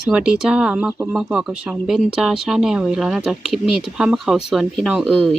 สวัสดีจ้า มาพบมาพอกับช่องเบนจ้าชาแนลอีกแล้วนะจ๊ะคลิปนี้จะพามาเขาสวนพี่น้องเอ่ย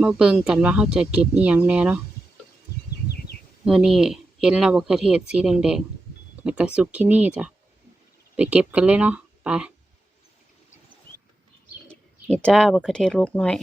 มาเบิ่งกันว่าเขาจะเก็บอีหยังแน่เนาะเมื่อนี้เห็นแล้วบักเขือเทศสีแดงๆแล้วก็ซุกคินี่จ้ะไปเก็บกันเลยเนาะไปนี่จ้าบักเขือเทศลูกหน้อย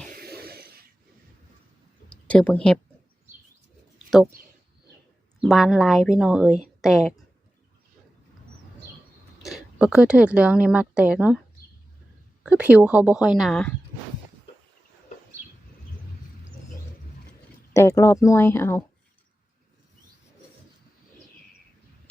ถือเบิ่งเห็บตกบานลายพี่น้องเอ่ยแตก บะเขือเทศเหลืองนี่มักแตกเนาะ คือผิวเขาบ่ค่อยหนา แตกรอบน่วยเอา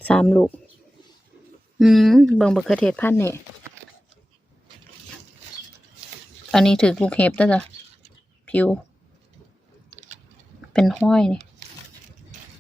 สามลูก อืม เบิ่งบะเขือเทศพันธุ์นี่อันนี้ถือลูกเห็บแล้วจ้ะผิว เป็นห้อยนี่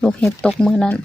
ลูกเห็บตกมือนั้น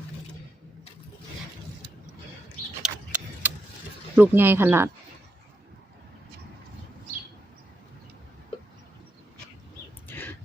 ลูกใหญ่ขนาด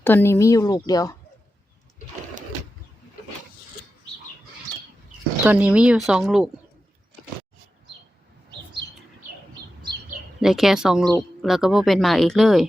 ต้นนี้มีอยู่ลูกเดียวต้นนี้มีอยู่สองลูก ได้แค่สองลูก แล้วก็บ่เป็นหมาอีกเลย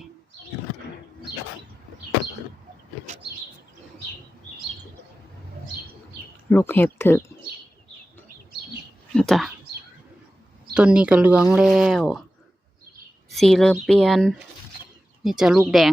ลูกเห็บถึกนะจ๊ะ ต้นนี้ก็เหลืองแล้ว สีเริ่มเปลี่ยน นี่จะลูกแดง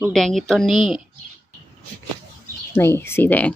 ลูกแดงอยู่ต้นนี้ นี่สีแดง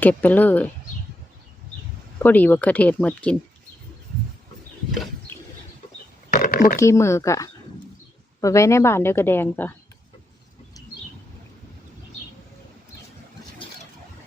เก็บไปเลย พอดีว่าเคเทศหมดกินบกี้มือกะไปไว้ในบ้านเดียวก็แดงจ้ะ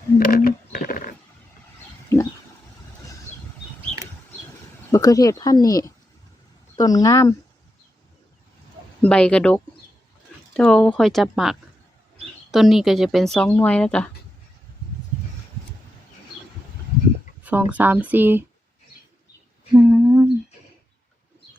อืม นะมะ เขือเทศพันธุ์นี่ต้นงาม ใบกระดก แต่ว่าค่อยจับหมักต้นนี้ก็จะเป็นสองหน่วยแล้วจ้ะสองสามสี่อืม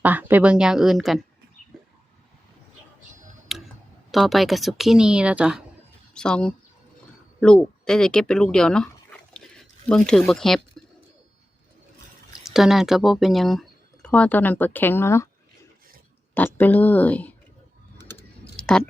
ปะไปเบิ่งอย่างอื่นกัน ต่อไปกับสุกี้นีแล้วจ้ะสองลูก แต่จะเก็บเป็นลูกเดียวเนาะเบิ่งถือบักเห็บ ตัวนั้นก็บ่เป็นยังเพราะว่าตัวนั้นเปิดแข็งแล้วเนาะตัดไปเลย ตัด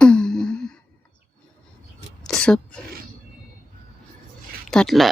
อืมซึบตัดละ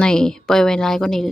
ในปล่อยไว้หลายกว่านี้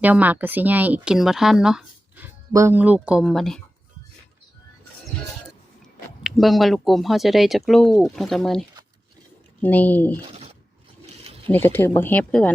เดี๋ยวหมากก็สิใหญ่อีกกินบ่ทันเนาะเบิ่งลูกกลมบัดนี้เบิ่งว่าลูกกลมเขาจะได้จักลูกเนาะจ้ะมือนี้นี่นี่ก็ถือบักเฮฟเพื่อน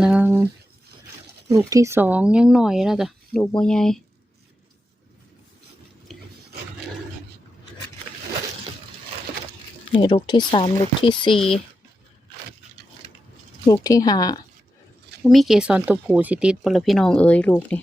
หนึ่งลูกที่สองยังหน่อยนะจ๊ะลูกบ่ใหญ่นี่ลูกที่สามลูกที่สี่ลูกที่ห้ามีเกสรตัวผูสิติดบลพี่น้องเอ๋ยลูกนี่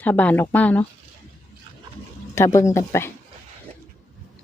ถ้าบานออกมาเนาะถ้าเบิ่งกันไป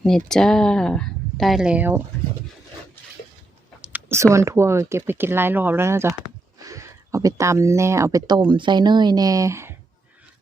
เนี่ยจ้าได้แล้ว ส่วนถั่วเก็บไปกินหลายรอบแล้วนะจ๊ะ เอาไปตำแน่ เอาไปต้มใส่เนยแน่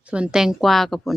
ส่วนแตงกวากับผล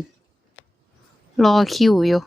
รอคิวอยู่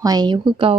หอยอยู่คือเก่า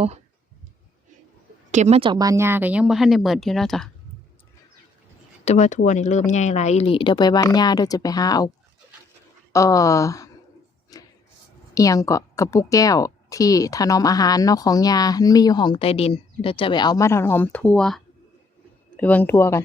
เก็บมาจากบ้านยาก็ยังบ่ทันได้เบิดอยู่แล้วจ้ะแต่ว่าถั่วนี่เริ่มใหญ่หลายอีหลีเดี๋ยวไปบ้านยาเดี๋ยวจะไปหาเอา เอ่อเอียงก็กระปุกแก้วที่ถนอมอาหารเนาะของยามันมีอยู่ห้องใต้ดิน เดี๋ยวจะไปเอามาถนอมทัวไปเบิ่งทัวกัน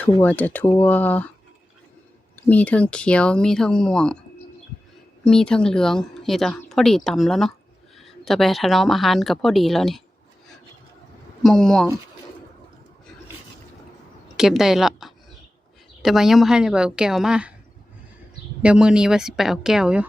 ทัวจะทัวมีทั้งเขียว มีทั้งม่วง มีทั้งเหลือง นี่จ้ะ พอดีต่ำแล้วเนาะ จะไปถนอมอาหารกับพอดีแล้วนี่ม่วงม่วง เก็บได้ละ แต่ว่ายังไม่ให้ไปเอาแก้วมา เดี๋ยวมือนี้ว่าสิไปเอาแก้วอยู่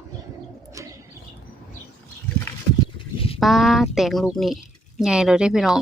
ป้าแต่งลูกนี่ ใหญ่เลยได้พี่น้อง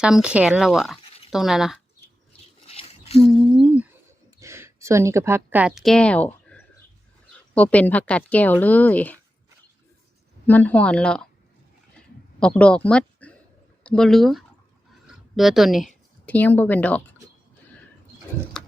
ซ้ำแขนเราอะตรงนั้นนะส่วนนี้ก็ผักกาดแก้วว่าเป็นผักกาดแก้วเลย มันห่อนแล้ว ออกดอกหมดบ่เหลือเหลือตัวนี้ ที่ยังบ่เป็นดอก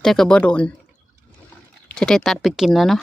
แต่ก็บ่โดน จะได้ตัดไปกินแล้วเนาะ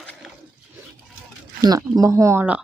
น่ะบ่ฮอหรอ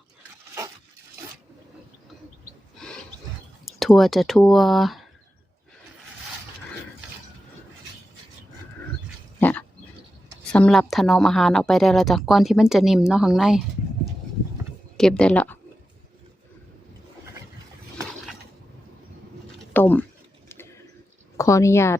ทัวจะทัวเนี่ยสำหรับถนอมอาหารเอาไปได้แล้วจากก้อนที่มันจะนิ่มเนาะข้างใน เก็บได้ละต้มขออนุญาต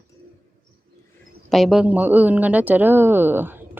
ไปเบิ่งมืออื่นกันด้จ้ะเด้อ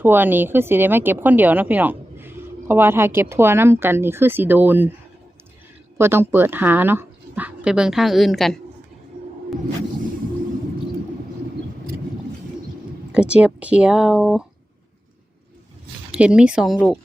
ทัวนี่คือสิได้มาเก็บคนเดียวนะพี่น้อง เพราะว่าถ้าเก็บทัวน้ำกันนี่คือสิโดนเพราะต้องเปิดหาเนาะ ไปเบิ่งทางอื่นกัน กระเจี๊ยบเขียว เห็นมีสองลูก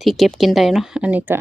ที่เก็บกินได้เนาะอันนี้ก็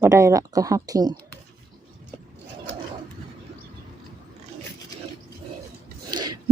บ่ได้ละก็หักทิ้ง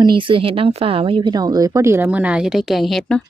มื่อนี้ซื้อเห็ดนางฟ้ามาอยู่พี่น้องเอ๋ยพอดีแล้วมื่อนาจะได้แกงเห็ดเนาะ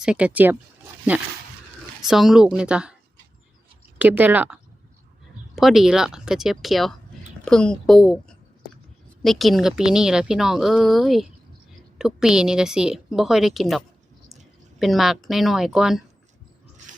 ใส่กระเจี๊ยบเนี่ยสองลูกนี่จ้ะเก็บได้ละ พอดีละกระเจี๊ยบเขียวเพิ่งปลูก ได้กินกับปีนี้แล้วพี่น้องเอ้ยทุกปีนี่ก็สิบ่ค่อยได้กินดอก เป็นหมากน้อยๆก่อน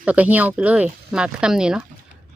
แล้วก็เหี่ยวไปเลยหมากซ้ำนี่เนาะ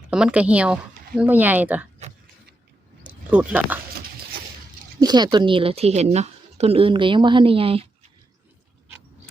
แล้วมันก็เหี่ยว มันบ่ใหญ่จ้ะหลุดละมีแค่ต้นนี้แหละที่เห็นเนาะต้นอื่นก็ยังบ่ทันได้ใหญ่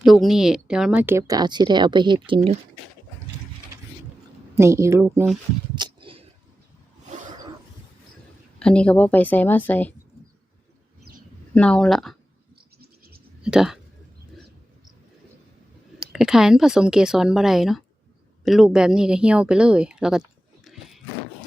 ลูกนี่เดี๋ยวมาเก็บก็อาจสิได้เอาไปเฮ็ดกินอยู่นี่อีกลูกหนึง อันนี้ก็บ่ไปใส่มาใส่เน่าละจ้ะคล้ายๆมันผสมเกสรบ่ได้เนาะเป็นลูกแบบนี้ก็เหี่ยวไปเลย แล้วก็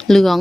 เหลือง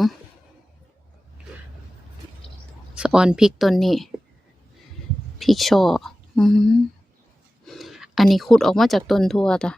สะออนพริกต้นนี้พริกช่ออืมอันนี้ขุดออกมาจากต้นทั่วจ้ะ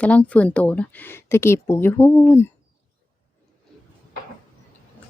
กำลังฟื้นโตนะตะกี้ปลูกอยู่พูน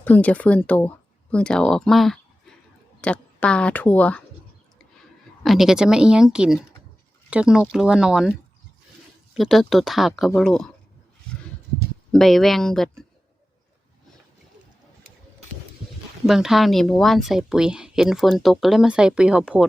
เพิ่งจะฟื้นโต พิ่งจะเอาออกมา จากปลาทัว อันนี้ก็จะไม่เอียงกินจากนกหรือว่านอนหรือตัวตัวถากกับบรุใบแวงเบิดเบื้องทางนี่เมื่อวานใส่ปุ๋ย เห็นฝนตกก็เลยมาใส่ปุ๋ยข้าวโพด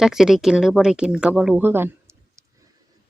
จักจะได้กินหรือบ่ได้กินก็บ่รู้คือกัน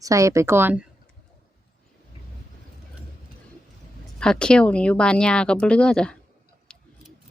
ใส่ไปก่อนผักเขียวนี่อยู่บ้านยาก็บ่เลือจ้ะ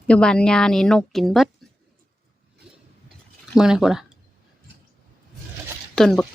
อยู่บ้านยานี่นกกินเบิดเมืองไหนพุ่นล่ะต้นบัก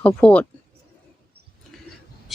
ข้าวโพด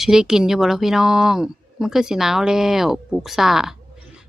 สิได้กินอยู่บ่ล่ะพี่น้อง มันคือสิหนาวแล้วปลูกซ่า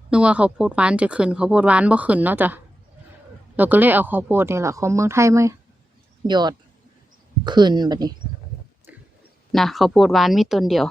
นึกว่าข้าวโพดหวานจะขึ้นข้าวโพดหวานบ่ขึ้นเนาะจ้ะเราก็เลยเอาข้าวโพดนี่แหละของเมืองไทยมาหยอดขึ้นแบบนี้นะข้าวโพดหวานมีต้นเดียว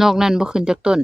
นอกนั้นบ่ขึ้นจากต้น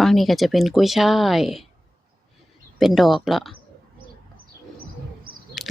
ฝั่งนี้ก็จะเป็นกุ้ยช่าย เป็นดอกแล้ว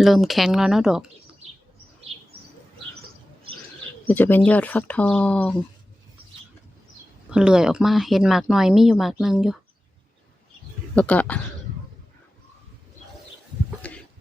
เริ่มแข็งแล้วนะดอก ก็จะเป็นยอดฟักทองพอเลื่อยออกมาเห็นหมากหน่อยมีอยู่หมากหนึ่งอยู่ แล้วก็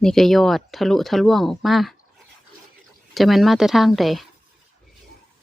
นี่ก็ยอดทะลุทะลวงออกมา จะมันมาแต่ทางใด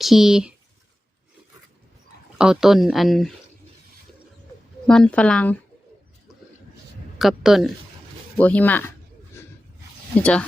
คีเอาต้นอัน มันฝรั่งกับต้นบัวหิมะนี่จ้ะ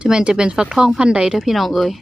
จะแมันจะเป็นฟักทองพันธุ์ใดด้อพี่น้องเอ้ย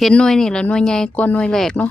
เห็นหน่วยนี่แล้วหน่วยใหญ่กว่าหน่วยแรกเนาะ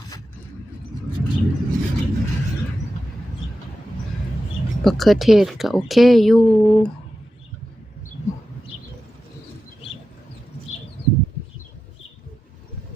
บักเขือเทศก็โอเคอยู่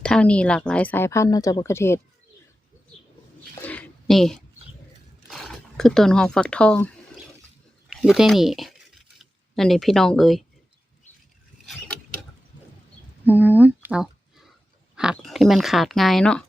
ทางนี้หลากหลายสายพันธุ์เนาะจากบักเขือเทศนี่ คือต้นของฟักทอง อยู่ที่นี่นั่นเองพี่น้องเอ้ยอืมเอาหักที่มันขาดง่ายเนาะ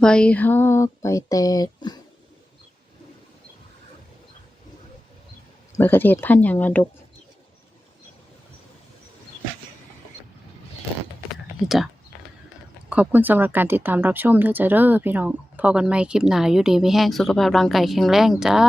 ใบฮักใบแตกใบกระเทศพันอย่างระดกนี่จ้ะ ขอบคุณสำหรับการติดตามรับชมเธอจะเด้อพี่น้องพอกันไหมคลิปหน้าอยู่ดีมีแห้งสุขภาพร่างกายแข็งแรงจ้า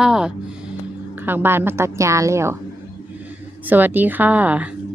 ข้างบ้านมาตัดยาแล้ว สวัสดีค่ะ